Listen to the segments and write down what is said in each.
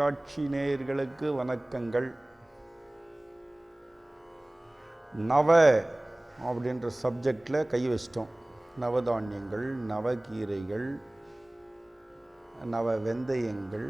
தொலைக்காட்சி நேயர்களுக்கு வணக்கங்கள். நவ அப்படின்ற சப்ஜெக்டில் கை வச்சிட்டோம். நவதானியங்கள் நவகீரைகள் நவ வெந்தயங்கள்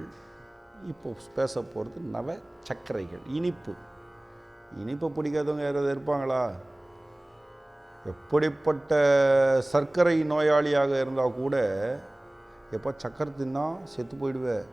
இப்போ பேச போகிறது நவ சர்க்கரைகள் இனிப்பு. இனிப்பு பிடிக்காதவங்க யாராவது இருப்பாங்களா? எப்படிப்பட்ட சர்க்கரை நோயாளியாக இருந்தால் கூட எப்போ சக்கரை தின்னா செத்து போயிடுவேன்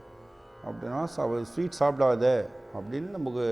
அப்படின்னா ஸ்வீட் சாப்பிடாத அப்படின்னு நமக்கு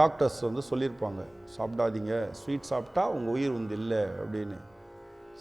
டாக்டர்ஸ் வந்து சொல்லியிருப்பாங்க. சாப்பிடாதீங்க ஸ்வீட் சாப்பிட்டா உங்கள் உயிர் வந்து இல்லை அப்படின்னு.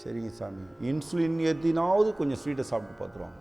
சரிங்க சாமி. இன்சுலின் ஏற்றினாவது கொஞ்சம் ஸ்வீட்டை சாப்பிட்டு பார்த்துருவாங்க.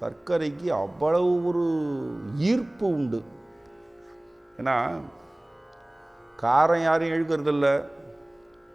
சர்க்கரைக்கு அவ்வளவு ஒரு ஈர்ப்பு உண்டு. ஏன்னா காரம் யாரையும் இழுக்கிறதில்ல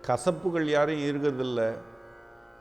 கசப்புகள் யாரையும் இழுக்கிறதில்ல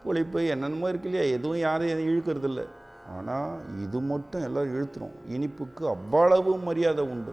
புளிப்பு என்னென்னமோ இருக்கு இல்லையா? எதுவும் யாரையும் இழுக்கிறதில்லை. ஆனால் இது மட்டும் எல்லோரும் இழுத்துரும். இனிப்புக்கு அவ்வளவு மரியாதை உண்டு.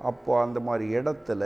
அப்போ அந்த மாதிரி இடத்துல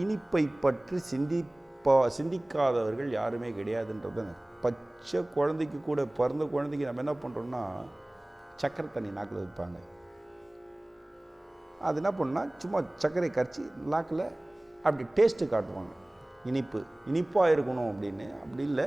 இனிப்பை பற்றி சிந்திப்பா சிந்திக்காதவர்கள் யாருமே கிடையாதுன்றது பச்சை குழந்தைக்கு கூட பிறந்த குழந்தைக்கு நம்ம என்ன பண்ணுறோம்னா சக்கரை தண்ணி நாக்கில் வைப்பாங்க. அது என்ன பண்ணால் சும்மா சர்க்கரை கரைச்சி நாக்கில் அப்படி டேஸ்ட்டு காட்டுவாங்க. இனிப்பு இனிப்பாக இருக்கணும் அப்படின்னு. அப்படி இல்லை.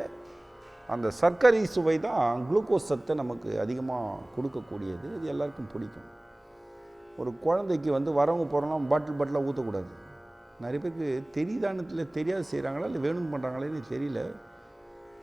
அந்த சர்க்கரை சுவை தான் குளுக்கோஸ் சத்தை நமக்கு அதிகமாக கொடுக்கக்கூடியது. இது எல்லாருக்கும் பிடிக்கும். ஒரு குழந்தைக்கு வந்து வரவங்க போகிறோம்னா பாட்டில் பாட்டிலாக ஊற்றக்கூடாது நிறைய பேருக்கு தெரியுதானத்தில் தெரியாது செய்கிறாங்களா இல்லை வேணும் பண்ணுறாங்களேன்னு தெரியல.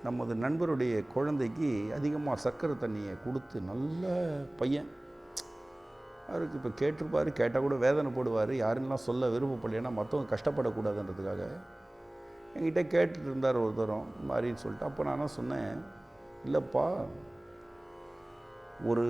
நமது நண்பருடைய குழந்தைக்கு அதிகமாக சர்க்கரை தண்ணியை கொடுத்து நல்ல பையன். அவருக்கு இப்போ கேட்டிருப்பார் கேட்டால் கூட வேதனை போடுவார். யாருன்னெலாம் சொல்ல விரும்பப்படலைன்னா மற்றவங்க கஷ்டப்படக்கூடாதுன்றதுக்காக என்கிட்ட கேட்டுட்டு இருந்தார் ஒரு தரம் மாதிரின்னு சொல்லிட்டு. அப்போ நான் சொன்னேன் இல்லைப்பா ஒரு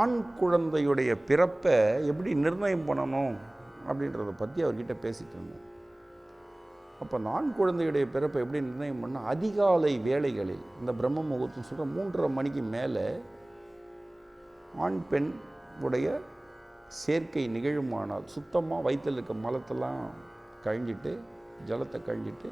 ஆண் குழந்தையுடைய பிறப்பை எப்படி நிர்ணயம் பண்ணணும் அப்படின்றத பற்றி அவர்கிட்ட பேசிகிட்டு இருந்தேன். அப்போ அந்த ஆண் குழந்தையுடைய பிறப்பை எப்படி நிர்ணயம் பண்ணால் அதிகாலை வேளைகளில் இந்த பிரம்ம முகூர்த்தம் சொல்கிற மூன்றரை மணிக்கு மேலே ஆண் பெண் உடைய சேர்க்கை நிகழுமானால் சுத்தமாக வயிற்றில் இருக்க மலத்தெல்லாம் கழிஞ்சிட்டு ஜலத்தை கழிஞ்சிட்டு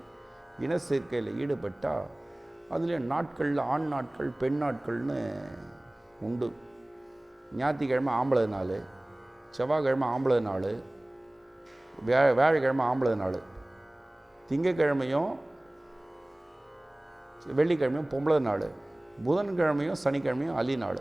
இன சேர்க்கையில் ஈடுபட்டால் அதில் நாட்களில் ஆண் நாட்கள் பெண் நாட்கள்னு உண்டு. ஞாயிற்றுக்கிழமை ஆம்பளை நாள் செவ்வாய்க்கிழமை ஆம்பளை நாள் வே வியாழக்கிழமை ஆம்பளை நாள். திங்கக்கிழமையும் வெள்ளிக்கிழமையும் பொம்பளை நாள். புதன்கிழமையும் சனிக்கிழமையும் அலி நாள்.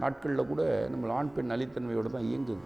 நாட்களில் கூட நம்ம ஆண் பெண் அலித்தன்மையோடு தான் இயங்குது.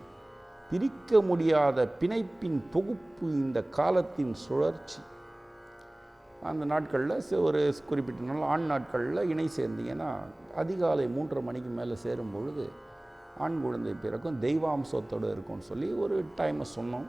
பிரிக்க முடியாத பிணைப்பின் தொகுப்பு இந்த காலத்தின் சுழற்சி. அந்த நாட்களில் ஒரு குறிப்பிட்ட நாள் ஆண் நாட்களில் இணை சேர்ந்தீங்கன்னா அதிகாலை மூன்றரை மணிக்கு மேலே சேரும் பொழுது ஆண் குழந்தை பிறக்கும் தெய்வாம்சத்தோடு இருக்கும்னு சொல்லி ஒரு டைமை சொன்னோம்.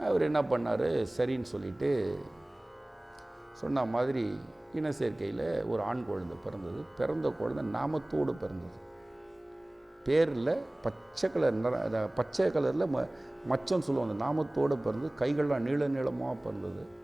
அவர் என்ன பண்ணார்? சரின்னு சொல்லிட்டு சொன்ன மாதிரி இன சேர்க்கையில் ஒரு ஆண் குழந்தை பிறந்தது. பிறந்த குழந்தை நாமத்தோடு பிறந்தது. பேரில் பச்சை கலர் நிற பச்சை கலரில் ம மச்சம் சொல்லுவாங்க. நாமத்தோடு பிறந்து கைகள்லாம் நீள நீளமாக பிறந்தது.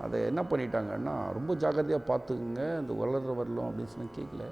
அதை என்ன பண்ணிட்டாங்கன்னா ரொம்ப ஜாக்கிரதையாக பார்த்துக்குங்க இந்த வளர்ற வரலும் அப்படின்னு சொன்னால் கேட்கல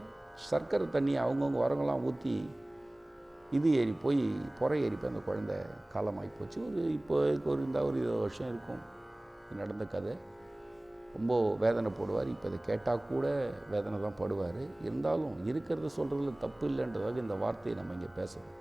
சர்க்கரை தண்ணி அவங்கவுங்க வரங்களாம் ஊற்றி இது ஏறி போய் புறை ஏறி போய் அந்த குழந்த காலமாகி போச்சு. ஒரு இப்போ ஒரு இந்த ஒரு இருபது வருஷம் இருக்கும். நடந்த கதை. ரொம்ப வேதனை போடுவார். இப்போ இதை கேட்டால் கூட வேதனை தான் படுவார். இருந்தாலும் இருக்கிறத சொல்கிறதுல தப்பு இல்லைன்றதாக இந்த வார்த்தையை நம்ம இங்கே பேசுகிறோம்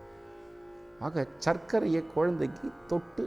ஆக சர்க்கரையை குழந்தைக்கு தொட்டு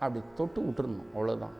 அப்படி தொட்டு விட்டுருணும் அவ்வளோதான்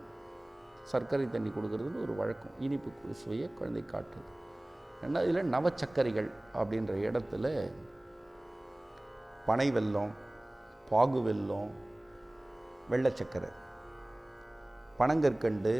சர்க்கரை தண்ணி கொடுக்குறதுன்னு ஒரு வழக்கம். இனிப்பு சுவையை குழந்தை காட்டுது. ஏன்னா இதில் நவச்சக்கரைகள் அப்படின்ற இடத்துல பனை வெல்லம் பாகு வெல்லம் வெள்ளச்சக்கரை பனங்கற்கண்டு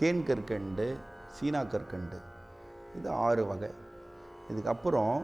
தேன் கற்கண்டு சீனா கற்கண்டு இது ஆறு வகை. இதுக்கப்புறம்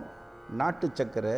நாட்டு சக்கரை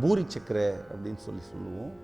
பூரி சக்கரை அப்படின்னு சொல்லி சொல்லுவோம்.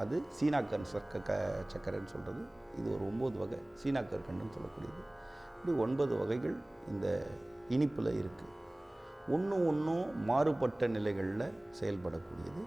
அது சீனாக்கன் சர்க்க க சக்கரைன்னு சொல்கிறது இது ஒரு ஒம்பது வகை சீனா கற்கண்டுன்னு சொல்லக்கூடியது. இப்படி ஒன்பது வகைகள் இந்த இனிப்பில் இருக்குது ஒன்று ஒன்றும் மாறுபட்ட நிலைகளில் செயல்படக்கூடியது.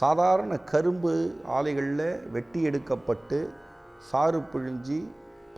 சாதாரண கரும்பு ஆலைகளில் வெட்டி எடுக்கப்பட்டு சாறு பிழிஞ்சி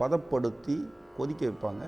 பதப்படுத்தி கொதிக்க வைப்பாங்க.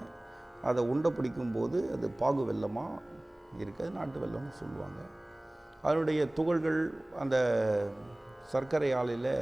அதை உண்டை பிடிக்கும்போது அது பாகு வெள்ளமாக இருக்குது நாட்டு வெள்ளம்னு சொல்லுவாங்க. அதனுடைய துகள்கள் அந்த சர்க்கரை ஆலையில்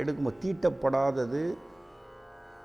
எடுக்கும்போது தீட்டப்படாதது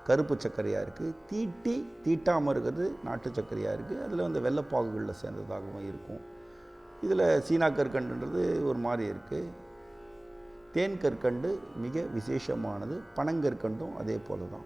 கருப்பு சர்க்கரையாக இருக்குது தீட்டி தீட்டாமல் இருக்கிறது நாட்டு சர்க்கரையாக இருக்குது அதில் வந்து வெள்ளப்பாகுகளில் சேர்ந்ததாகவும் இருக்கும். இதில் சீனா கற்கண்டுன்றது ஒரு மாதிரி இருக்குது தேன் கற்கண்டு மிக விசேஷமானது. பனங்கற்கண்டும் அதே போல தான்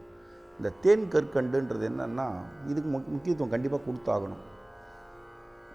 இந்த தேன் கற்கண்டுன்றது என்னென்னா இதுக்கு முக் முக்கியத்துவம் கண்டிப்பாக கொடுத்தாகணும்.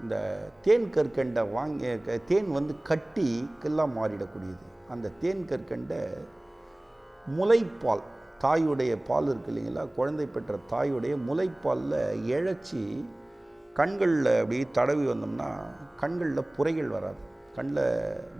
இந்த தேன் கற்கண்டை வாங்கி தேன் வந்து கட்டி கெல்லாம் மாறிடக்கூடியது. அந்த தேன் கற்கண்டை முலைப்பால் தாயுடைய பால் இருக்கு இல்லைங்களா? குழந்தை பெற்ற தாயுடைய முலைப்பாலில் இழைச்சி கண்களில் அப்படி தடவி வந்தோம்னா கண்களில் புரைகள் வராது. கண்ணில்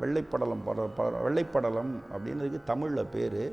வெள்ளைப்படலம் பட வெள்ளைப்படலம் அப்படின்றதுக்கு தமிழில் பேர்.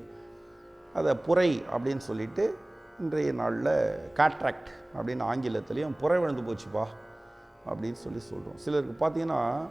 அதை புரை அப்படின்னு சொல்லிட்டு இன்றைய நாளில் காட்ராக்ட் அப்படின்னு ஆங்கிலத்துலேயும் புரை விழுந்து போச்சுப்பா அப்படின்னு சொல்லி சொல்கிறோம் சிலருக்கு பார்த்தீங்கன்னா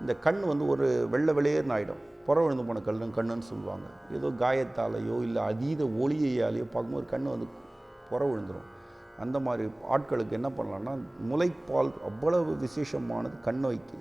இந்த கண் வந்து ஒரு வெள்ளை வெளியேறுன்னு ஆகிடும் புற விழுந்து போன கண்ணு கண்ணுன்னு சொல்லுவாங்க. ஏதோ காயத்தாலேயோ இல்லை அதீத ஒளியையாலேயோ பார்க்கும்போது கண் வந்து புற விழுந்துடும் அந்த மாதிரி ஆட்களுக்கு என்ன பண்ணலாம்னா முலைப்பால் அவ்வளவு விசேஷமானது கண் நோய்க்கு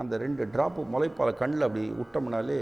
அந்த ரெண்டு ட்ராப்பு முளைப்பாலை கண்ணில் அப்படி விட்டோம்னாலே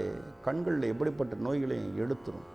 கண்களில் எப்படிப்பட்ட நோய்களையும் எடுத்துரும்.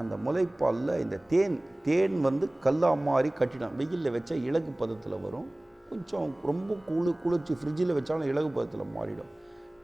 அந்த முளைப்பாலில் இந்த தேன் தேன் வந்து கல்லா மாதிரி கட்டிடும். வெயிலில் வச்சா இலகு பதத்தில் வரும். கொஞ்சம் ரொம்ப குளு குளிர்ச்சி ஃப்ரிட்ஜில் வச்சாலும் இலகு பதத்தில் மாறிடும்.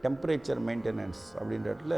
டெம்பரேச்சர் மெயின்டெனன்ஸ் அப்படின்ற இடத்துல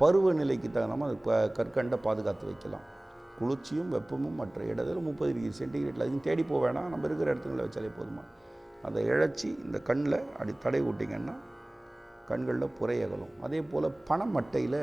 பருவநிலைக்கு தகுந்த மாதிரி கற்கண்டை பாதுகாத்து வைக்கலாம். குளிர்ச்சியும் வெப்பமும் மற்ற இடத்துல முப்பது டிகிரி சென்டிகிரேட்டில் அதுவும் தேடி போக வேணாம். நம்ம இருக்கிற இடத்துங்களை வச்சாலே போதுமா? அதை இழைச்சி இந்த கண்ணில் அப்படி தடை விட்டிங்கன்னா கண்களில் புரையகலும் அதே போல் பனமட்டையில்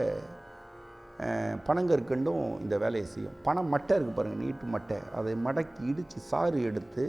பனங்கற்கண்டும் இந்த வேலையை செய்யும். பனை மட்டை இருக்குது பாருங்கள் நீட்டு மட்டை. அதை மடக்கி இடித்து சாறு எடுத்து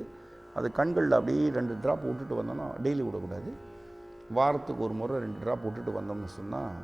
அது கண்களில் அப்படியே ரெண்டு ட்ராப் விட்டுட்டு வந்தோம்னா டெய்லி விடக்கூடாது. வாரத்துக்கு ஒரு முறை ரெண்டு ட்ராப் விட்டுட்டு வந்தோம்னு சொன்னால்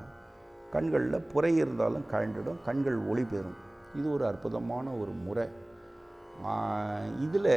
கண்களில் புரை இருந்தாலும் கழண்டுடும் கண்கள் ஒளி பெறும். இது ஒரு அற்புதமான ஒரு முறை. இதில்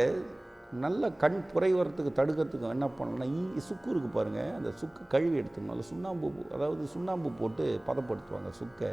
நல்ல கண் புரை வரத்துக்கு தடுக்கிறதுக்கு என்ன பண்ணணும்னா இ சுக்கு இருக்குது பாருங்கள் அந்த சுக்கு கழுவி எடுத்துக்கணும். அதில் சுண்ணாம்பு அதாவது சுண்ணாம்பு போட்டு பதப்படுத்துவாங்க சுக்கை.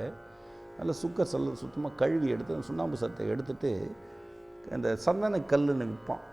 நல்ல சுக்கை சல்ல சுத்தமாக கழுவி எடுத்து அந்த சுண்ணாம்பு சத்தை எடுத்துட்டு அந்த சந்தன கல்லுன்னு விற்பான்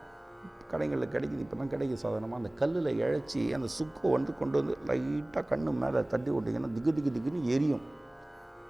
கடைகளில் கிடைக்குது. இப்போ தான் கிடைக்குது சாதாரணமாக அந்த கல்லில் இழைச்சி அந்த சுக்கை வந்து கொண்டு வந்து லைட்டாக கண்ணு மேலே தட்டி விட்டிங்கன்னா திக்கு திக்கு திக்குன்னு எரியும்.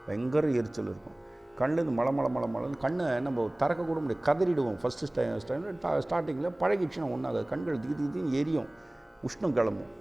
பயங்கர எரிச்சல் இருக்கும். கண்ணுலேருந்து மலை மலை மலை மலைன்னு கண்ணை நம்ம திறக்க கூட கதறிடுவோம். ஃபஸ்ட்டு ஸ்டை ஸ்டைமில் ஸ்டார்டிங்கில் பழகிடுச்சுன்னா ஒன்றாக கண்கள் திக்கு திக்குன்னு எரியும். உஷ்ணம் கிளம்பும்.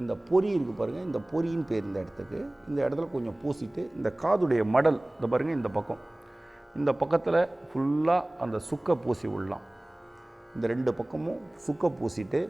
இந்த பொறி இருக்குது பாருங்கள் இந்த பொறின்னு பேர் இந்த இடத்துக்கு. இந்த இடத்துல கொஞ்சம் பூசிட்டு இந்த காதுடைய மடல் இந்த பாருங்கள் இந்த பக்கம். இந்த பக்கத்தில் ஃபுல்லாக அந்த சுக்கை பூசி விடலாம். இந்த ரெண்டு பக்கமும் சுக்க பூசிட்டு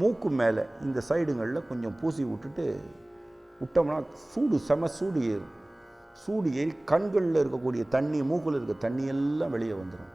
மூக்கு மேலே இந்த சைடுங்களில் கொஞ்சம் பூசி விட்டுட்டு விட்டோம்னா சூடு செம சூடு ஏறும். சூடு ஏறி கண்களில் இருக்கக்கூடிய தண்ணி மூக்கில் இருக்க தண்ணி எல்லாம் வெளியே வந்துடும்.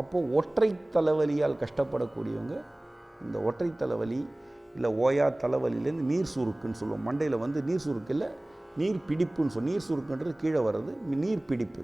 அப்போது ஒற்றை தலைவலியால் கஷ்டப்படக்கூடியவங்க இந்த ஒற்றை தலைவலி இல்லை ஓயா தலைவலியிலேருந்து நீர் சுருக்குன்னு சொல்லுவோம். மண்டையில் வந்து நீர் சுருக்கு இல்லை நீர் பிடிப்புன்னு சொல்லி நீர் சுருக்குன்றது கீழே வர்றது நீர் பிடிப்பு.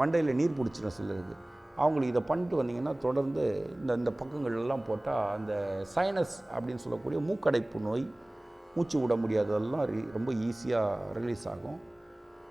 மண்டையில் நீர் பிடிச்சிடும் சிலருக்கு. அவங்களுக்கு இதை பண்ணிட்டு வந்தீங்கன்னா தொடர்ந்து இந்த இந்த பக்கங்கள் எல்லாம் போட்டால் அந்த சைனஸ் அப்படின்னு சொல்லக்கூடிய மூக்கடைப்பு நோய் மூச்சு விட முடியாததெல்லாம் ரொம்ப ஈஸியாக ரிலீஸ் ஆகும்.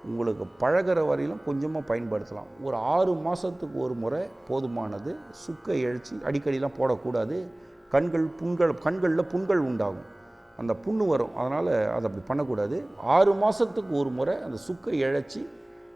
உங்களுக்கு பழகுற வரையிலும் கொஞ்சமாக பயன்படுத்தலாம். ஒரு ஆறு மாதத்துக்கு ஒரு முறை போதுமானது. சுக்கை இழைச்சி அடிக்கடிலாம் போடக்கூடாது. கண்கள் புண்கள் கண்களில் புண்கள் உண்டாகும். அந்த புண்ணு வரும். அதனால் அதை அப்படி பண்ணக்கூடாது. ஆறு மாதத்துக்கு ஒரு முறை அந்த சுக்கை இழைச்சி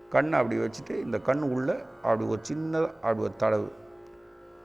கண்ணை அப்படி வச்சுட்டு இந்த கண் உள்ளே அப்படி ஒரு சின்னதாக அப்படி ஒரு தடவு.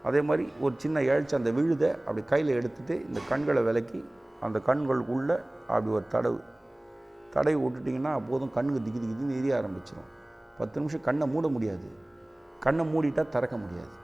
அதே மாதிரி ஒரு சின்ன இழைச்சி அந்த விழுதை அப்படி கையில் எடுத்துகிட்டு இந்த கண்களை விலக்கி அந்த கண்களுக்குள்ள அப்படி ஒரு தடவு. தடவி விட்டுட்டிங்கன்னா அப்போதும் கண்ணுக்கு திக்கி திக்கிதுன்னு எரிய ஆரம்பிச்சிடும் பத்து நிமிஷம் கண்ணை மூட முடியாது. கண்ணை மூடிட்டால் திறக்க முடியாது.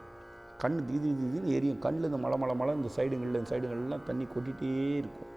கண் திதி திதின்னு எரியும். கண்ணில் இந்த மலை மலை மலை இந்த சைடுங்களில் இந்த சைடுங்கள்லாம் தண்ணி கொட்டிகிட்டே இருக்கும்.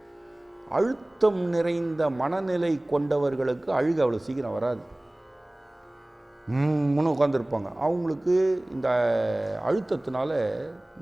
அழுத்தம் நிறைந்த மனநிலை கொண்டவர்களுக்கு அழுகு அவ்வளோ சீக்கிரம் வராது. முன்னு உட்காந்துருப்பாங்க அவங்களுக்கு இந்த அழுத்தத்தினால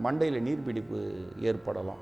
மண்டையில் நீர்பிடிப்பு ஏற்படலாம்.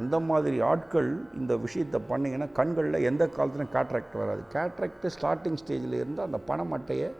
அந்த மாதிரி ஆட்கள் இந்த விஷயத்தை பண்ணிங்கன்னா கண்களில் எந்த காலத்துலையும் கேட்ராக்ட் வராது. கேட்ராக்டு ஸ்டார்டிங் ஸ்டேஜில் இருந்து அந்த பனை மட்டையை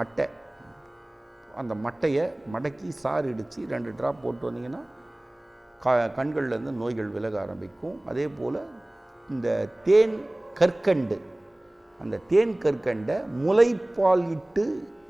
மட்டை அந்த மட்டையை மடக்கி சாறு இடித்து ரெண்டு ட்ராப் போட்டு வந்தீங்கன்னா க கண்கள்லேருந்து நோய்கள் விலக ஆரம்பிக்கும். அதே போல் இந்த தேன் கற்கண்டு அந்த தேன் கற்கண்டை முளைப்பால் இட்டு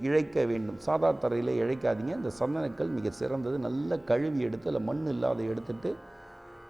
இழைக்க வேண்டும். சாதா தரையில் இழைக்காதீங்க. அந்த சந்தனக்கல் மிக சிறந்தது. நல்ல கழுவி எடுத்து அதில் மண் இல்லாத எடுத்துட்டு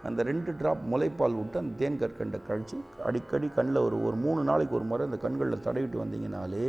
அந்த ரெண்டு ட்ராப் முளைப்பால் விட்டு அந்த தேன் கற்கண்டை கழித்து அடிக்கடி கண்ணில் ஒரு ஒரு மூணு நாளைக்கு ஒரு முறை அந்த கண்களில் தடவிட்டு வந்தீங்கனாலே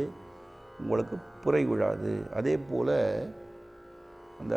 உங்களுக்கு புரை விழாது. அதே போல் அந்த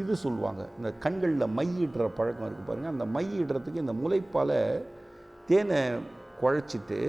இது சொல்லுவாங்க இந்த கண்களில் மையிடுற பழக்கம் இருக்குது பாருங்கள் அந்த மையிடுறதுக்கு இந்த முளைப்பால் தேனை குழைச்சிட்டு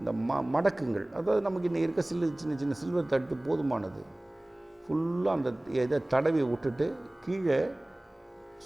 இந்த ம மடக்குங்கள். அதாவது நமக்கு இன்னும் இருக்க சில்லு சின்ன சின்ன சில்வர் தட்டு போதுமானது. ஃபுல்லாக அந்த இதை தடவி விட்டுட்டு கீழே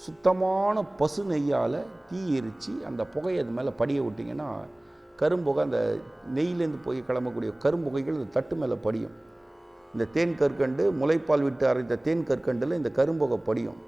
சுத்தமான பசு நெய்யால் தீ எரித்து அந்த புகையை அது மேலே படிய விட்டிங்கன்னா கரும்புகை அந்த நெய்யிலேருந்து போய் கிளம்பக்கூடிய கரும்புகைகள் இந்த தட்டு மேலே படியும். இந்த தேன் கற்கண்டு முளைப்பால் விட்டு அரைத்த தேன் கற்கண்டில் இந்த கரும்புகை படியும்.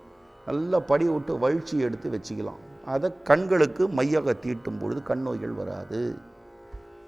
நல்லா படிய விட்டு வழிச்சி எடுத்து வச்சுக்கலாம். அதை கண்களுக்கு மையாக தீட்டும் பொழுது கண் நோய்கள் வராது.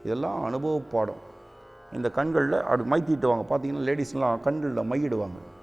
இதெல்லாம் அனுபவ பாடம் இந்த கண்களில் அப்படி மை தீட்டுவாங்க பார்த்தீங்கன்னா லேடிஸ்லாம் கண்களில் மையிடுவாங்க.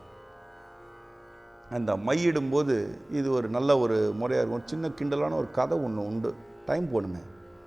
அந்த மையிடும்போது இது ஒரு நல்ல ஒரு முறையாக இருக்கும். சின்ன கிண்டலான ஒரு கதை ஒன்று உண்டு. டைம் போடுமே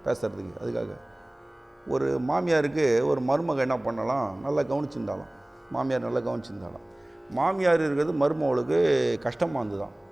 பேசுகிறதுக்கு அதுக்காக. ஒரு மாமியாருக்கு ஒரு மருமக என்ன பண்ணலாம்? நல்லா கவனிச்சிருந்தாலும். மாமியார் நல்லா கவனிச்சிருந்தாலும். மாமியார் இருக்கிறது மருமகளுக்கு கஷ்டமாக இருந்துதான்.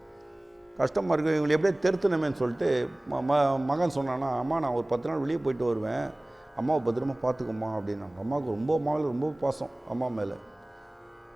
கஷ்டமாக இருக்கு இவங்களை எப்படியே தெருத்தணுமேன்னு சொல்லிட்டு ம ம- மகன் சொன்னான்னா அம்மா நான் ஒரு பத்து நாள் வெளியே போயிட்டு வருவேன். அம்மாவை பத்திரமா பார்த்துக்கம்மா அப்படின்னாங்க. அம்மாவுக்கு ரொம்ப அம்மா ரொம்ப பாசம் அம்மா மேலே.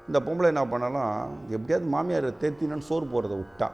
இந்த பொம்பளை என்ன பண்ணலாம் எப்படியாவது மாமியார் தேத்தினு சோறு போகிறத விட்டா.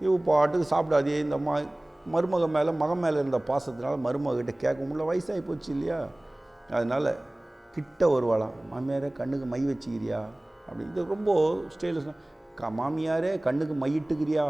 இவ பாட்டுக்கு சாப்பிடாதே இந்த அம்மா மருமக மேலே மகன் மேலே இருந்த பாசத்தினால மருமகிட்ட கேட்க முடியல. வயசாகி போச்சு இல்லையா? அதனால் கிட்ட வருவாளாம் மாமியாரே கண்ணுக்கு மை வச்சுக்கிறியா? அப்படி. இது ரொம்ப ஸ்டைலிஷ் க மாமியாரே கண்ணுக்கு மையிட்டுக்கிறியா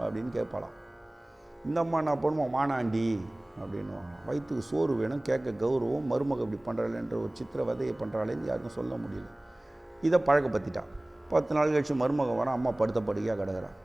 அப்படின்னு கேட்பாளாம். இந்த அம்மா என்ன பண்ணுவோம் மானாண்டி அப்படின்வாங்க வயிற்றுக்கு சோறு வேணும் கேட்க கௌரவம் மருமக இப்படி பண்ணுறாளேன்ற ஒரு சித்திர வதையை பண்ணுறாளேன்னு யாருக்கும் சொல்ல முடியல. இதை பழக்கப்படுத்திட்டான் பத்து நாள் கழிச்சு மருமகன் வரான் அம்மா படுத்த படுக்கையாக கிடக்கிறான்.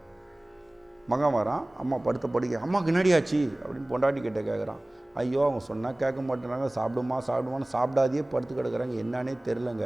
மகன் வரான் அம்மா படுத்த படுக்கை அம்மாவுக்கு என்னடியாச்சு அப்படின்னு பொண்டாட்டி கிட்டே கேட்குறான் ஐயோ அவங்க சொன்னால் கேட்க மாட்டேறாங்க சாப்பிடுமா சாப்பிடுமான்னு சாப்பிடாதையே படுத்து கிடக்குறாங்க. என்னன்னே தெரிலங்க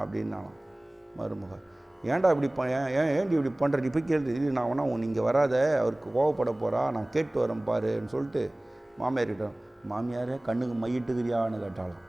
அப்படின்னாலும் மருமக. ஏன்டா இப்படி ப ஏன் ஏன் ஏன்டி இப்படி பண்ணுற நீ போய் கேள்வி நான் வேணா உன் இங்கே வராத அவருக்கு கோவப்பட போகிறா நான் கேட்டு வரேன் பாருன்னு சொல்லிட்டு மாமியார்கிட்ட மாமியாரே கண்ணுக்கு மையிட்டுக்கிறியான்னு கேட்டாலும்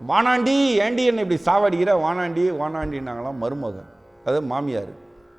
வானாண்டி ஏண்டி என்னை இப்படி சாவடிக்கிற? வானாண்டி வானாண்டின்னாங்களாம் மருமக அதாவது மாமியார்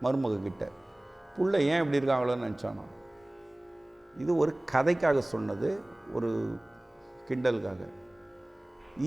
மருமக கிட்ட. புள்ள ஏன் இப்படி இருக்காங்களோன்னு நினச்சானா இது ஒரு கதைக்காக சொன்னது ஒரு கிண்டலுக்காக.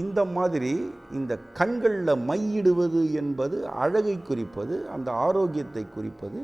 இந்த மாதிரி இந்த கண்களில் மையிடுவது என்பது அழகை குறிப்பது அந்த ஆரோக்கியத்தை குறிப்பது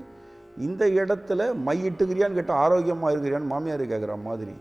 இந்த இடத்துல மையிட்டுக்கிறியான்னு கேட்டால் ஆரோக்கியமாக இருக்கிறியான்னு மாமியார் கேட்குற மாதிரி.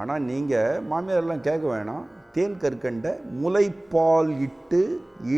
ஆனால் நீங்கள் மாமியாரெல்லாம் கேட்க வேணாம். தேன் கற்கண்டை முளைப்பால் இட்டு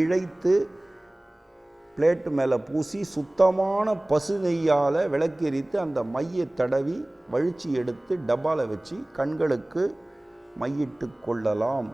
இழைத்து பிளேட்டு மேலே பூசி சுத்தமான பசு நெய்யால் விளக்கெரித்து அந்த மையை தடவி வழிச்சி எடுத்து டப்பாவில் வச்சு கண்களுக்கு மையிட்டு கொள்ளலாம்.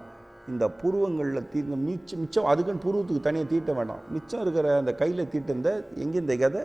இந்த புருவங்களில் தீ மிச்சம் மிச்சம் அதுக்குன்னு புருவத்துக்கு தனியாக தீட்ட வேண்டாம் மிச்சம் இருக்கிற அந்த கையில் தீட்டிருந்த எங்கே இந்த கதை?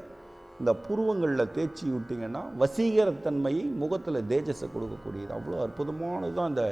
இந்த புருவங்களில் தேய்ச்சி விட்டிங்கன்னா வசீகரத்தன்மையை முகத்தில் தேஜஸை கொடுக்கக்கூடியது. அவ்வளோ அற்புதமானது தான் அந்த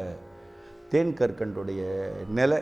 தேன் கற்கண்டுடைய நிலை.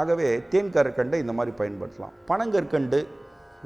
ஆகவே தேன் கற்கண்டை இந்த மாதிரி பயன்படுத்தலாம். பனங்கற்கண்டு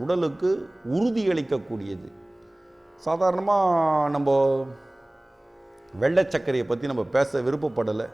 உடலுக்கு உறுதியளிக்கக்கூடியது சாதாரணமாக நம்ம வெள்ளை சர்க்கரையை பற்றி நம்ம பேச விருப்பப்படலை.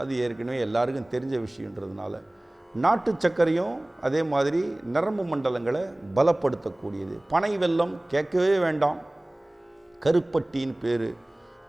அது ஏற்கனவே எல்லாருக்கும் தெரிஞ்ச விஷயன்றதுனால நாட்டு சர்க்கரையும் அதே மாதிரி நரம்பு மண்டலங்களை பலப்படுத்தக்கூடியது. பனை வெல்லம் கேட்கவே வேண்டாம். கருப்பட்டின்னு பேர்.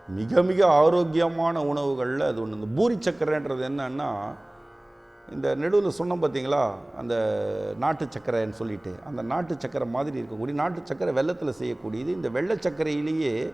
மிக மிக ஆரோக்கியமான உணவுகளில் அது ஒன்று இந்த பூரி சர்க்கரைன்றது என்னன்னா இந்த நெடுவில் சொன்னோம் பார்த்தீங்களா அந்த நாட்டு சர்க்கரைன்னு சொல்லிட்டு. அந்த நாட்டு சர்க்கரை மாதிரி இருக்கக்கூடிய நாட்டு சர்க்கரை வெள்ளத்தில் செய்யக்கூடியது. இந்த வெள்ளை சர்க்கரையிலேயே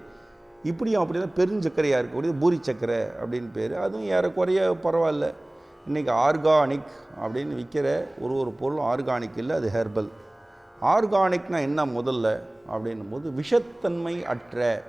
இப்படியும் அப்படி பெருஞ்சக்கரையாக இருக்கக்கூடியது. பூரி சர்க்கரை அப்படின்னு பேர். அதுவும் ஏறக்குறைய பரவாயில்ல. இன்றைக்கி ஆர்கானிக் அப்படின்னு விற்கிற ஒரு ஒரு பொருளும் ஆர்கானிக் இல்லை அது ஹெர்பல். ஆர்கானிக்னா என்ன முதல்ல அப்படின்னும் போது விஷத்தன்மை அற்ற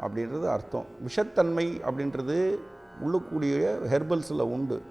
அப்படின்றது அர்த்தம். விஷத்தன்மை அப்படின்றது உள்ளக்கூடிய ஹெர்பல்ஸில் உண்டு.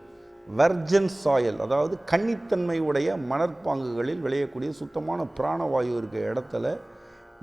வெர்ஜன் சாயல் அதாவது கன்னித்தன்மையுடைய மணற்பாங்குகளில் விளையக்கூடிய சுத்தமான பிராணவாயு இருக்க இடத்துல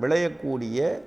விளையக்கூடிய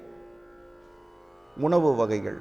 உணவு வகைகள்.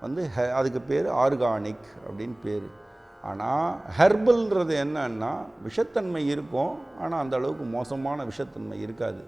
வந்து ஹெ அதுக்கு பேர் ஆர்கானிக் அப்படின்னு பேர். ஆனால் ஹெர்பல்ன்றது என்னன்னா விஷத்தன்மை இருக்கும் ஆனால் அந்த அளவுக்கு மோசமான விஷத்தன்மை இருக்காது.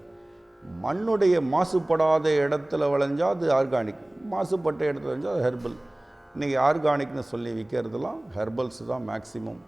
மண்ணுடைய மாசுபடாத இடத்துல விளைஞ்சால் அது ஆர்கானிக். மாசுபட்ட இடத்துல விளைஞ்சால் அது ஹெர்பல். இன்றைக்கி ஆர்கானிக்னு சொல்லி விற்கிறதுலாம் ஹெர்பல்ஸ் தான் மேக்சிமம்.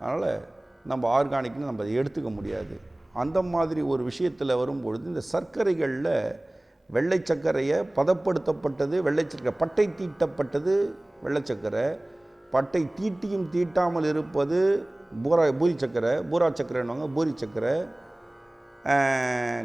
அதனால் நம்ம ஆர்கானிக்னு நம்ம அதை எடுத்துக்க முடியாது. அந்த மாதிரி ஒரு விஷயத்தில் வரும்பொழுது இந்த சர்க்கரைகளில் வெள்ளை சர்க்கரையை பதப்படுத்தப்பட்டது வெள்ளை சர்க்கரை பட்டை தீட்டப்பட்டது வெள்ளை சர்க்கரை பட்டை தீட்டியும் தீட்டாமல் இருப்பது பூரா பூரி சக்கரை பூரா சக்கரைன்னுவாங்க பூரி சக்கரை.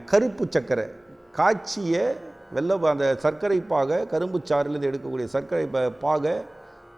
கருப்பு சக்கரை. காய்ச்சிய வெள்ளை அந்த சர்க்கரை பாக கரும்பு சாறுலேருந்து எடுக்கக்கூடிய சர்க்கரை பா- பாகை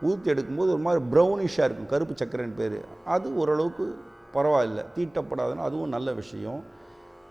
ஊற்றி எடுக்கும்போது ஒரு மாதிரி ப்ரௌனிஷாக இருக்கும். கருப்பு சக்கரைன்னு பேர். அது ஓரளவுக்கு பரவாயில்ல. தீட்டப்படாதுன்னு அதுவும் நல்ல விஷயம்.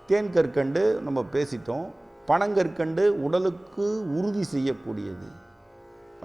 தேன் கற்கண்டு நம்ம பேசிட்டோம். பனங்கற்கண்டு உடலுக்கு உறுதி செய்யக்கூடியது.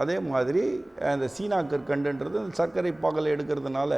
அதே மாதிரி அந்த சீனா கற்கண்டுன்றது அந்த சர்க்கரை பாகலை எடுக்கிறதுனால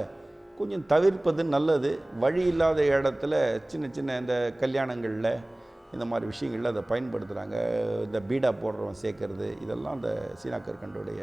கொஞ்சம் தவிர்ப்பது நல்லது. வழி இல்லாத இடத்துல சின்ன சின்ன இந்த கல்யாணங்களில் இந்த மாதிரி விஷயங்களில் அதை பயன்படுத்துகிறாங்க இந்த பீடா போடுறவன் சேர்க்கறது இதெல்லாம் அந்த சீனா கற்கண்டுடைய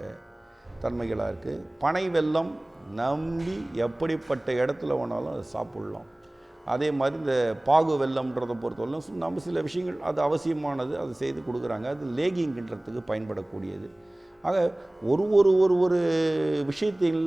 தன்மைகளாக இருக்குது பனை வெல்லம் நம்பி எப்படிப்பட்ட இடத்துல வேணாலும் அதை சாப்பிட்லாம். அதே மாதிரி இந்த பாகு வெல்லம்ன்றதை பொறுத்தவரைக்கும் நம்ம சில விஷயங்கள் அது அவசியமானது அது செய்து கொடுக்குறாங்க. அது லேகிங்ன்றதுக்கு பயன்படக்கூடியது. ஆக ஒரு ஒரு ஒரு ஒரு விஷயத்தில்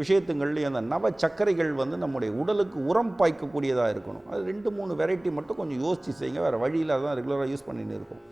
விஷயத்துங்கள்லையும் அந்த நவ சர்க்கரைகள் வந்து நம்முடைய உடலுக்கு உரம் பாய்க்கக்கூடியதாக இருக்கணும். அது ரெண்டு மூணு வெரைட்டி மட்டும் கொஞ்சம் யோசித்து செய்யுங்க. வேறு வழியில் தான் ரெகுலராக யூஸ் பண்ணின்னு இருக்கோம்.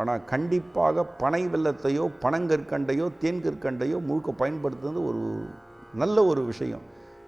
ஆனால் கண்டிப்பாக பனை வெல்லத்தையோ பனங்கற்கண்டையோ தேன்கற்கண்டையோ முழுக்க பயன்படுத்துறது ஒரு நல்ல ஒரு விஷயம்.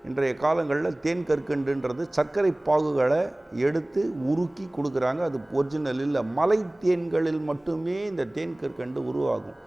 இன்றைய காலங்களில் தேன் கற்கண்டுன்றது சர்க்கரை பாகுகளை எடுத்து உருக்கி கொடுக்குறாங்க. அது ஒரிஜினல் இல்லை. மலை தேன்களில் மட்டுமே இந்த தேன் கற்கண்டு உருவாகும்.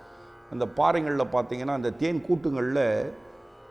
அந்த பாறைகளில் பார்த்தீங்கன்னா அந்த தேன் கூட்டுங்களில்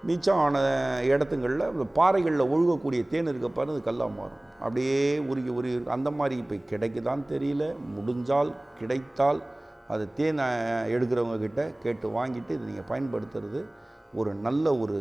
மிச்சம் ஆன இடத்துங்களில் அந்த பாறைகளில் ஒழுகக்கூடிய தேன் இருக்க பாரு அது கல்லாக மாறும். அப்படியே உருகி உருகி அந்த மாதிரி இப்போ கிடைக்குதான்னு தெரியல. முடிஞ்சால் கிடைத்தால் அது தேன் எடுக்கிறவங்க கிட்ட கேட்டு வாங்கிட்டு இதை நீங்கள் பயன்படுத்துறது ஒரு நல்ல ஒரு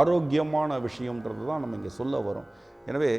ஆரோக்கியமான விஷயம்ன்றது தான் நம்ம இங்கே சொல்ல வரோம். எனவே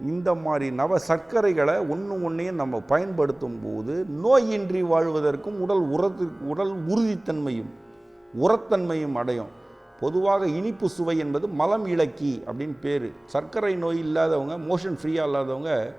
இந்த மாதிரி நவ சர்க்கரைகளை ஒன்று ஒன்றையும் நம்ம பயன்படுத்தும் போது நோயின்றி வாழ்வதற்கும் உடல் உரத்து உடல் உறுதித்தன்மையும் உரத்தன்மையும் அடையும். பொதுவாக இனிப்பு சுவை என்பது மலம் இலக்கி அப்படின்னு பேர். சர்க்கரை நோய் இல்லாதவங்க மோஷன் ஃப்ரீயாக இல்லாதவங்க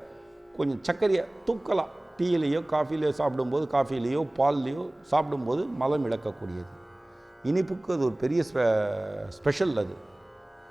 கொஞ்சம் சர்க்கரையை தூக்கலாம். டீயிலையோ காஃபிலையோ சாப்பிடும்போது காஃபிலேயோ பால்லையோ சாப்பிடும்போது மலம் இழக்கக்கூடியது. இனிப்புக்கு அது ஒரு பெரிய ஸ்பெ ஸ்பெஷல் அது.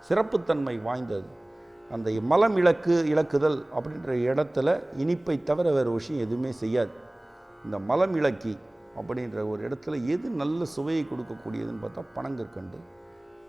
சிறப்புத்தன்மை வாய்ந்தது. அந்த மலம் இலக்கு இலக்குதல் அப்படின்ற இடத்துல இனிப்பை தவிர வேறு விஷயம் எதுவுமே செய்யாது. இந்த மலம் இலக்கி அப்படின்ற ஒரு இடத்துல எது நல்ல சுவையை கொடுக்கக்கூடியதுன்னு பார்த்தா பனங்கற்கண்டு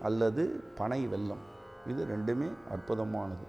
அல்லது பனை வெல்லம். இது ரெண்டுமே அற்புதமானது.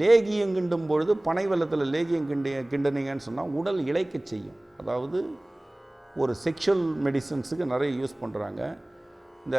லேகியம் கிண்டும் பொழுது பனை வெல்லத்தில் லேகியம் கிண்டி கிண்டனீங்கன்னு சொன்னால் உடல் இழைக்க செய்யும். அதாவது ஒரு செக்ஷுவல் மெடிசன்ஸுக்கு நிறைய யூஸ் பண்ணுறாங்க இந்த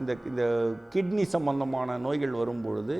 இந்த இந்த கிட்னி சம்பந்தமான நோய்கள் வரும்பொழுது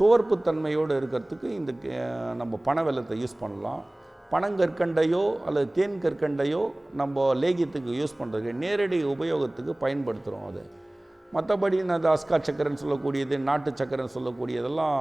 துவர்ப்புத்தன்மையோடு இருக்கிறதுக்கு இந்த நம்ம பனை வெள்ளத்தை யூஸ் பண்ணலாம். பனங்கற்கண்டையோ அல்லது தேன் கற்கண்டையோ நம்ம லேகியத்துக்கு யூஸ் பண்ணுறதுக்கு நேரடி உபயோகத்துக்கு பயன்படுத்துகிறோம் அதை. மற்றபடி நான் அந்த அஸ்கா சக்கரைன்னு சொல்லக்கூடியது நாட்டு சக்கரைன்னு சொல்லக்கூடியதெல்லாம்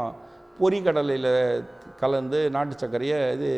பொரிகடலையில் கலந்து நாட்டு சர்க்கரையை இது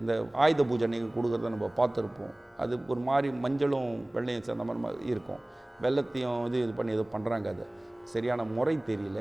இந்த ஆயுத பூஜனைக்கு கொடுக்குறத நம்ம பார்த்துருப்போம். அது ஒரு மாதிரி மஞ்சளும் வெள்ளையும் சேர்ந்த மாதிரி இருக்கும். வெள்ளத்தையும் இது இது பண்ணி எதுவும் பண்ணுறாங்க அது. சரியான முறை தெரியல.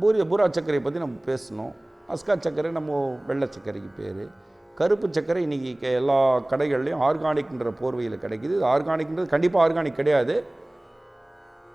பூரிய பூரா சர்க்கரையை பற்றி நம்ம பேசணும். அஸ்கா சர்க்கரை நம்ம வெள்ளை சர்க்கரைக்கு பேர். கருப்பு சர்க்கரை இன்றைக்கி எல்லா கடைகள்லையும் ஆர்கானிக்ன்ற போர்வையில் கிடைக்கிது. ஆர்கானிக்ன்றது கண்டிப்பாக ஆர்கானிக் கிடையாது.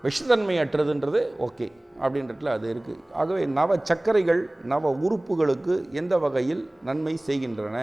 விஷத்தன்மை அற்றதுன்றது ஓகே அப்படின்றதுல அது இருக்குது ஆகவே நவ சர்க்கரைகள் நவ உறுப்புகளுக்கு எந்த வகையில் நன்மை செய்கின்றன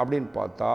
அப்படின்னு பார்த்தா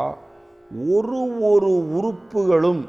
ஒரு ஒரு உறுப்புகளும்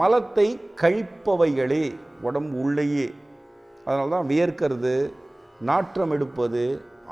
மலத்தை கழிப்பவைகளே உடம்பு உள்ளேயே. அதனால தான் வியர்க்கிறது நாற்றம் எடுப்பது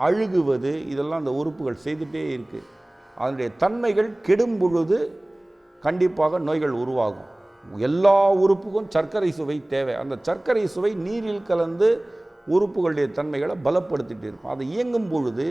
அழுகுவது இதெல்லாம் அந்த உறுப்புகள் செய்துட்டே இருக்குது அதனுடைய தன்மைகள் கெடும் பொழுது கண்டிப்பாக நோய்கள் உருவாகும். எல்லா உறுப்புக்கும் சர்க்கரை சுவை தேவை. அந்த சர்க்கரை சுவை நீரில் கலந்து உறுப்புகளுடைய தன்மைகளை பலப்படுத்திகிட்டு இருக்கும். அது இயங்கும் பொழுது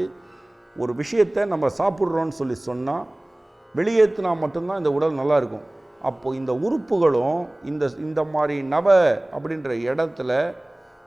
ஒரு விஷயத்தை நம்ம சாப்பிட்றோன்னு சொல்லி சொன்னால் வெளியேற்றினா மட்டும்தான் இந்த உடல் நல்லா இருக்கும். இந்த உறுப்புகளும் இந்த இந்த மாதிரி நவ அப்படின்ற இடத்துல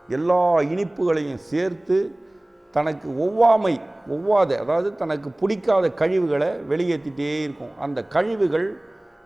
எல்லா இனிப்புகளையும் சேர்த்து தனக்கு ஒவ்வாமை ஒவ்வாத அதாவது தனக்கு பிடிக்காத கழிவுகளை வெளியேற்றிட்டே இருக்கும். அந்த கழிவுகள்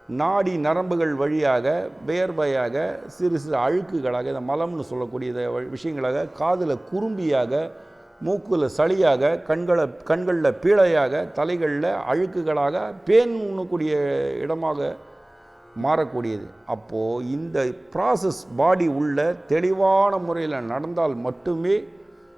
நாடி நரம்புகள் வழியாக வேர்வையாக சிறு சிறு அழுக்குகளாக இந்த மலம்னு சொல்லக்கூடிய விஷயங்களாக காதில் குறும்பியாக மூக்கில் சளியாக கண்களை கண்களில் பீழையாக தலைகளில் அழுக்குகளாக பேன் உண்ணக்கூடிய இடமாக மாறக்கூடியது. அப்போது இந்த ப்ராசஸ் பாடி உள்ள தெளிவான முறையில் நடந்தால் மட்டுமே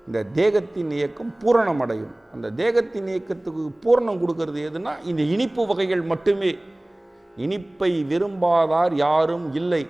இந்த தேகத்தின் இயக்கம் பூரணமடையும். அந்த தேகத்தின் இயக்கத்துக்கு பூரணம் கொடுக்கறது எதுனா இந்த இனிப்பு வகைகள் மட்டுமே. இனிப்பை விரும்பாதார் யாரும் இல்லை.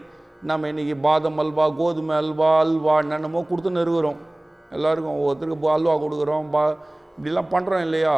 நம்ம இன்றைக்கி பாதம் அல்வா கோதுமை அல்வா அல்வா என்னென்னமோ கொடுத்துன்னு இருக்கிறோம் எல்லாருக்கும் ஒவ்வொருத்தருக்கு அல்வா கொடுக்குறோம் பா இப்படிலாம் பண்ணுறோம் இல்லையா?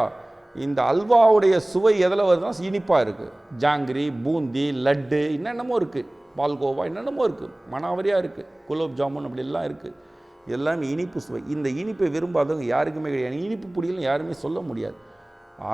இந்த அல்வாவுடைய சுவை எதில் வருதுன்னா இனிப்பாக இருக்குது ஜாங்கிரி பூந்தி லட்டு என்னென்னமோ இருக்குது பால்கோவா என்னென்னமோ இருக்குது மனாவரியாக இருக்குது குலோப் ஜாமுன் அப்படிலாம் இருக்குது எல்லாமே இனிப்பு சுவை. இந்த இனிப்பை விரும்பாதவங்க யாருக்குமே கிடையாது. இனிப்பு பிடிக்கல யாருமே சொல்ல முடியாது.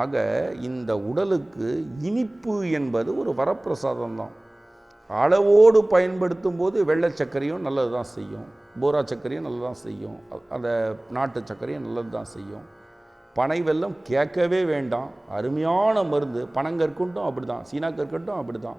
ஆக இந்த உடலுக்கு இனிப்பு என்பது ஒரு வரப்பிரசாதம் தான். அளவோடு பயன்படுத்தும் போது வெள்ளை சர்க்கரையும் நல்லது தான் செய்யும். போரா சர்க்கரையும் நல்லது தான் செய்யும். அந்த நாட்டு சர்க்கரையும் நல்லது தான் செய்யும். பனை வெல்லம் கேட்கவே வேண்டாம். அருமையான மருந்து. பனங்கற்கண்டும் அப்படி தான் சீனா கற்கண்டும் அப்படி தான்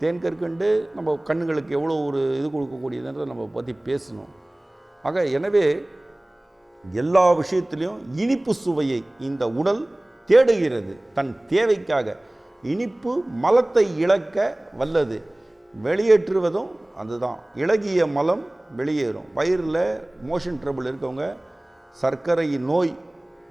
தேன் கற்கண்டு நம்ம கண்ணுகளுக்கு எவ்வளோ ஒரு இது கொடுக்கக்கூடியதுன்றதை நம்ம பற்றி பேசணும். ஆக எனவே எல்லா விஷயத்திலையும் இனிப்பு சுவையை இந்த உடல் தேடுகிறது. தன் தேவைக்காக. இனிப்பு மலத்தை இழக்க வல்லது. வெளியேற்றுவதும் அதுதான். இழகிய மலம் வெளியேறும். வயிறில் மோஷன் ட்ரபிள் இருக்கவங்க சர்க்கரை நோய்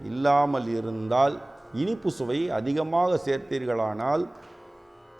இல்லாமல் இருந்தால் இனிப்பு சுவையை அதிகமாக சேர்த்தீர்களானால்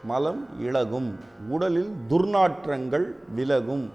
மலம் இழகும் உடலில் துர்நாற்றங்கள் விலகும்.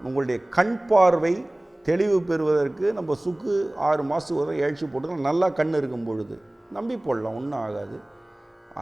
உங்களுடைய கண் பார்வை தெளிவு பெறுவதற்கு நம்ம சுக்கு ஆறு மாதத்துக்கு ஒரு எழுச்சி போட்டுக்கலாம் நல்லா கண் இருக்கும் பொழுது. நம்பி போடலாம் ஒன்றும் ஆகாது.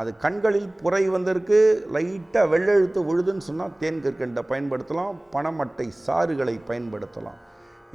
அது கண்களில் புரை வந்ததற்கு லைட்டாக வெள்ளெழுத்து விழுதுன்னு சொன்னால் தேன் கற்கண்டை பயன்படுத்தலாம் பணமட்டை சாறுகளை பயன்படுத்தலாம்.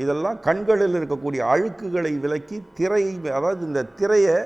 இதெல்லாம் கண்களில் இருக்கக்கூடிய அழுக்குகளை விலக்கி திரையை அதாவது இந்த திரையை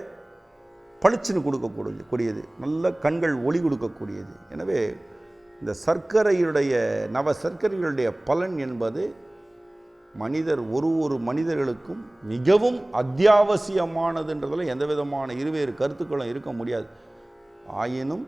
பளிச்சுன்னு கொடுக்கக்கூடிய கூடியது. நல்ல கண்கள் ஒளி கொடுக்கக்கூடியது. எனவே இந்த சர்க்கரையுடைய நவ சர்க்கரைகளுடைய பலன் என்பது மனிதர் ஒரு ஒரு மனிதர்களுக்கும் மிகவும் அத்தியாவசியமானதுன்றதில் எந்த விதமான இருவேறு கருத்துக்களும் இருக்க முடியாது. ஆயினும்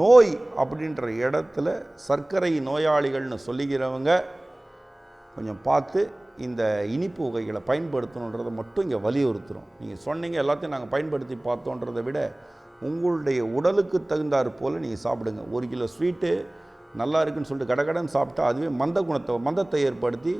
நோய் அப்படின்ற இடத்துல சர்க்கரை நோயாளிகள்னு சொல்லிக்கிறவங்க கொஞ்சம் பார்த்து இந்த இனிப்பு வகைகளை பயன்படுத்தணுன்றதை மட்டும் இங்கே வலியுறுத்துகிறோம். நீங்கள் சொன்னீங்க எல்லாத்தையும் நாங்கள் பயன்படுத்தி பார்த்தோன்றதை விட உங்களுடைய உடலுக்கு தகுந்தாற் போல் நீங்கள் சாப்பிடுங்க. ஒரு கிலோ ஸ்வீட்டு நல்லா இருக்குன்னு சொல்லிட்டு கடகடன்னு சாப்பிட்டா அதுவே மந்த குணத்தை மந்தத்தை ஏற்படுத்தி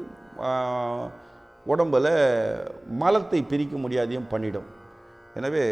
உடம்பில் மலத்தை பிரிக்க முடியாதையும் பண்ணிடும். எனவே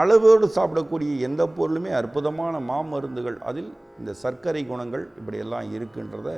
அளவோடு சாப்பிடக்கூடிய எந்த பொருளுமே அற்புதமான மாமருந்துகள் அதில் இந்த சர்க்கரை குணங்கள் இப்படியெல்லாம் இருக்குன்றத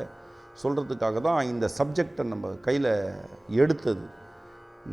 சொல்கிறதுக்காக தான் இந்த சப்ஜெக்டை நம்ம கையில் எடுத்தது.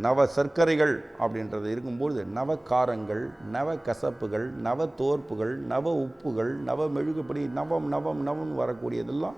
நவ சர்க்கரைகள் அப்படின்றது இருக்கும்போது நவ காரங்கள் நவ கசப்புகள் நவ தோற்புகள் நவ உப்புகள் நவ மெழுகுப்படி நவம் நவம் நவம்னு வரக்கூடியதெல்லாம்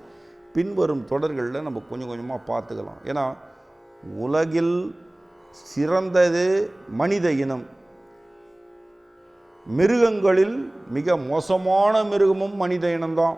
பின்வரும் தொடர்களில் நம்ம கொஞ்சம் கொஞ்சமாக பார்த்துக்கலாம். ஏன்னா உலகில் சிறந்தது மனித இனம். மிருகங்களில் மிக மோசமான மிருகமும் மனித இனம்தான்.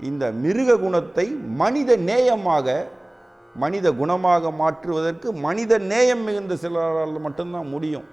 இந்த மிருக குணத்தை மனித நேயமாக மனித குணமாக மாற்றுவதற்கு மனித நேயம் மிகுந்த சிலரால் மட்டும்தான் முடியும்.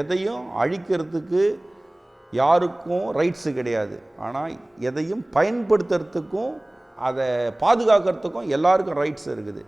எதையும் அழிக்கிறதுக்கு யாருக்கும் ரைட்ஸு கிடையாது. ஆனால் எதையும் பயன்படுத்துறதுக்கும் அதை பாதுகாக்கிறதுக்கும் எல்லாருக்கும் ரைட்ஸ் இருக்குது.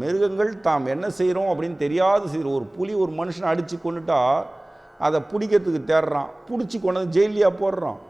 மிருகங்கள் தாம் என்ன செய்கிறோம் அப்படின்னு தெரியாது செய்கிறோம் ஒரு புலி ஒரு மனுஷனை அடித்து கொண்டுட்டா அதை பிடிக்கிறதுக்கு தேடுறான். பிடிச்சி கொண்டு வந்து ஜெயிலியாக போடுறான்.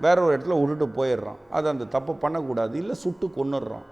வேற ஒரு இடத்துல விட்டுட்டு போயிடுறான். அது அந்த தப்பை பண்ணக்கூடாது. இல்லை சுட்டு கொன்னுடுறான்.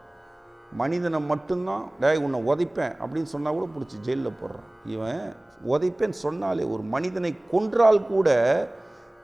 மனிதனை மட்டும்தான் டே உன்னை உதைப்பேன் அப்படின்னு சொன்னால் கூட பிடிச்சி ஜெயிலில் போடுறான். இவன் உதைப்பேன்னு சொன்னாலே ஒரு மனிதனை கொன்றால் கூட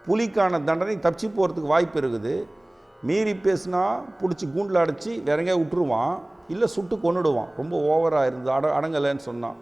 புலிக்கான தண்டனை தப்பிச்சு போகிறதுக்கு வாய்ப்பு இருக்குது. மீறி பேசினா பிடிச்சி கூண்டில் அடைச்சி வேற எங்கேயா விட்டுருவான். இல்லை சுட்டு கொன்னுடுவான். ரொம்ப ஓவராக இருந்து அட அடங்கலைன்னு சொன்னான்.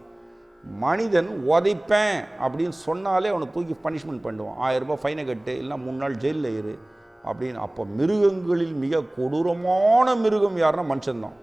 மனிதன் உதைப்பேன் அப்படின்னு சொன்னாலே அவனை தூக்கி பனிஷ்மெண்ட் பண்ணுவான். ஆயிரம் ரூபாய் ஃபைனை கட்டு இல்லைன்னா மூணு நாள் ஜெயிலில் இரு. அப்படின்னு. அப்போ மிருகங்களில் மிக கொடூரமான மிருகம் யாருன்னா மனுஷன்தான்.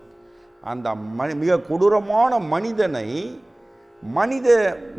அந்த மனி மிக கொடூரமான மனிதனை மனித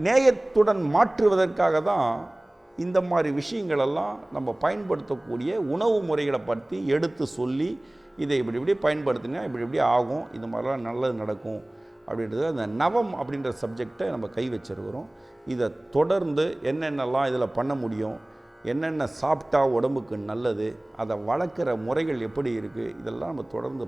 நேயத்துடன் மாற்றுவதற்காக தான் இந்த மாதிரி விஷயங்களெல்லாம் நம்ம பயன்படுத்தக்கூடிய உணவு முறைகளை பற்றி எடுத்து சொல்லி இதை இப்படி இப்படி பயன்படுத்தினா இப்படி இப்படி ஆகும் இது மாதிரிலாம் நல்லது நடக்கும் அப்படின்றது அந்த நவம் அப்படின்ற சப்ஜெக்டை நம்ம கை வச்சிருக்கிறோம். இதை தொடர்ந்து என்னென்னலாம் இதில் பண்ண முடியும் என்னென்ன சாப்பிட்டா உடம்புக்கு நல்லது அதை வளர்க்குற முறைகள் எப்படி இருக்குது இதெல்லாம் நம்ம தொடர்ந்து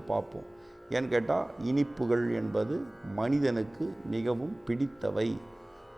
பார்ப்போம். ஏன்னு கேட்டால் இனிப்புகள் என்பது மனிதனுக்கு மிகவும் பிடித்தவை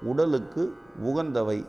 உடலுக்கு உகந்தவை.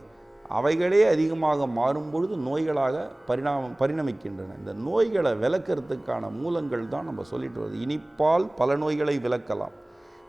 அவைகளே அதிகமாக மாறும் பொழுது நோய்களாக பரிணாமம் பரிணமிக்கின்றன. இந்த நோய்களை விளக்கிறதுக்கான மூலங்கள் தான் நம்ம சொல்லிட்டு வருது. இனிப்பால் பல நோய்களை விளக்கலாம்.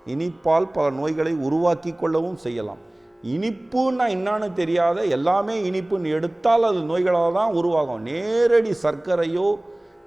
இனிப்பால் பல நோய்களை உருவாக்கி கொள்ளவும் செய்யலாம். இனிப்புன்னா என்னான்னு தெரியாத எல்லாமே இனிப்புன்னு எடுத்தால் அது நோய்களாக தான் உருவாகும். நேரடி சர்க்கரையோ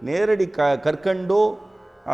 நேரடி க கற்கண்டோ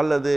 அல்லது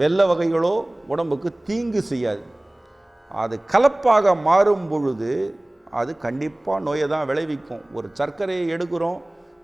வெள்ளை வகைகளோ உடம்புக்கு தீங்கு செய்யாது. அது கலப்பாக மாறும் பொழுது அது கண்டிப்பாக நோயை தான் விளைவிக்கும். ஒரு சர்க்கரையை எடுக்கிறோம்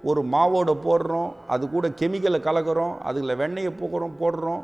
ஒரு மாவோட போடுறோம் அது கூட கெமிக்கலை கலக்கிறோம் அதில் வெண்ணெயை போக்குறோம் போடுறோம்.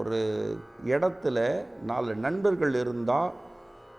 ஒரு இடத்துல நாலு நண்பர்கள் இருந்தால்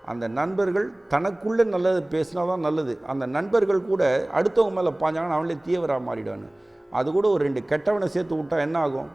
அந்த நண்பர்கள் தனக்குள்ளே நல்லது பேசினா தான் நல்லது. அந்த நண்பர்கள் கூட அடுத்தவங்க மேலே பாஞ்சாங்கன்னா அவங்களே தீவிரமாக மாறிடுவானு. அது கூட ஒரு ரெண்டு கெட்டவனை சேர்த்து விட்டா என்ன ஆகும்?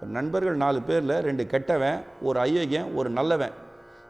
ஒரு நண்பர்கள் நாலு பேரில் ரெண்டு கெட்டவன் ஒரு ஐயோக்கியன் ஒரு நல்லவன்.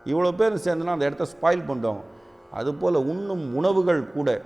இவ்வளோ பேர் சேர்ந்துனா அந்த இடத்த ஸ்பாயில் பண்ணுவாங்க அதுபோல் உண்ணும் உணவுகள் கூட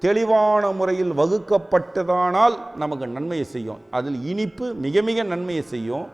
தெளிவான முறையில் வகுக்கப்பட்டதானால் நமக்கு நன்மையை செய்யும். அதில் இனிப்பு மிக மிக நன்மையை செய்யும்.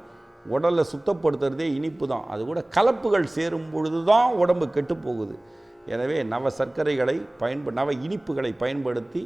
உடலை சுத்தப்படுத்துறதே இனிப்பு தான் அது கூட கலப்புகள் சேரும் பொழுது தான் உடம்பு கெட்டு போகுது எனவே நவ சர்க்கரைகளை பயன்ப நவ இனிப்புகளை பயன்படுத்தி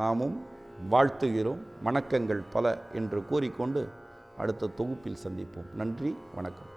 நாமும் வாழ்த்துகிறோம். வணக்கங்கள் பல என்று கூறிக்கொண்டு அடுத்த தொகுப்பில் சந்திப்போம். நன்றி வணக்கம்.